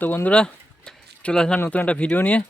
তো বন্ধুরা, চলে আসলাম নতুন একটা ভিডিও নিয়ে।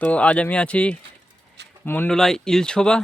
তো আজ আমি আছি মন্ডলায় ইলছোবা।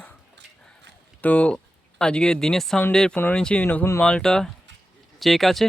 তো আজকে দিনের সাউন্ডের পনেরো ইঞ্চি নতুন মালটা চেক আছে।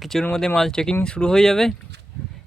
কিছুর মধ্যে মাল চেকিং শুরু হয়ে যাবে।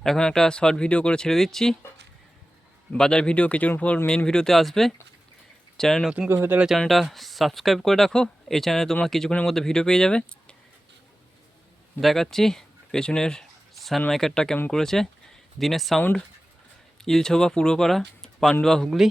এখন একটা শর্ট ভিডিও করে ছেড়ে দিচ্ছি। বাজার ভিডিও কিছুক্ষণ পর মেন ভিডিওতে আসবে। চ্যানেল নতুন করে হয়ে থাকলে চ্যানেলটা সাবস্ক্রাইব করে রাখো। এই চ্যানেলে তোমরা কিছুক্ষণের মধ্যে ভিডিও পেয়ে যাবে। দেখাচ্ছি পেছনের সানমাইকারটা কেমন করেছে? দিনের সাউন্ড ইলছোবা পূর্বপাড়া পান্ডুয়া হুগলি।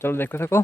চলো দেখতে থাকো।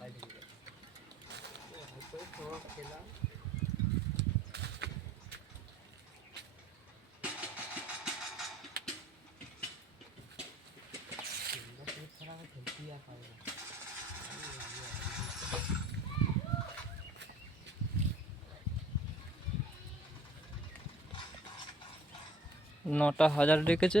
নটা হাজার রেখেছে।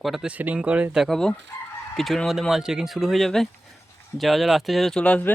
কটাতে সেটিং করে দেখাবো। কিছুর মধ্যে মাল চেকিং শুরু হয়ে যাবে। যারা যারা আসতে চাইছে চলে আসবে।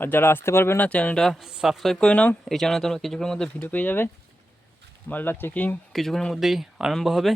আর যারা আসতে পারবে না চ্যানেলটা সাবস্ক্রাইব করে নাও। এই চ্যানেলে তোমরা কিছুক্ষণের মধ্যে ভিডিও পেয়ে যাবে। মালটা চেকিং কিছুক্ষণের মধ্যেই আরম্ভ হবে।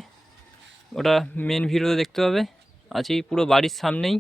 ওটা মেন ভিডিওতে দেখতে পাবে। আছি পুরো বাড়ির সামনেই।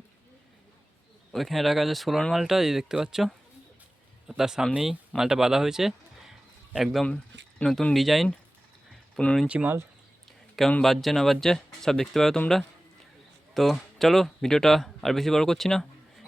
ওইখানে রাখা আছে সোলার মালটা, এই দেখতে পাচ্ছ। তার সামনেই মালটা বাঁধা হয়েছে। একদম নতুন ডিজাইন পনেরো ইঞ্চি মাল। কেমন বাজছে, না বাজছে, সব দেখতে পাবে তোমরা। তো চলো, ভিডিওটা আর বেশি বড় করছি না।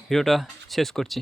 ভিডিওটা শেষ করছি।